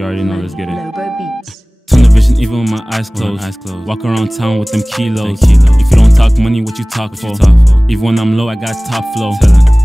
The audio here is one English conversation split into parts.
You already know, let's get it. Lobo Beats. Vision even with my eyes closed. eyes closed. Walk around town with them kilos. Kilos. If you don't talk money, what you talk, for? you talk for? Even when I'm low, I got top flow.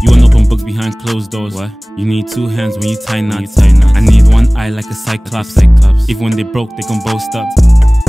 You an open book behind closed doors. What? You need two hands when you tie knots. you tie knots. I need one eye like a cyclops. Cyclops. Even when they broke, they gon' boast up.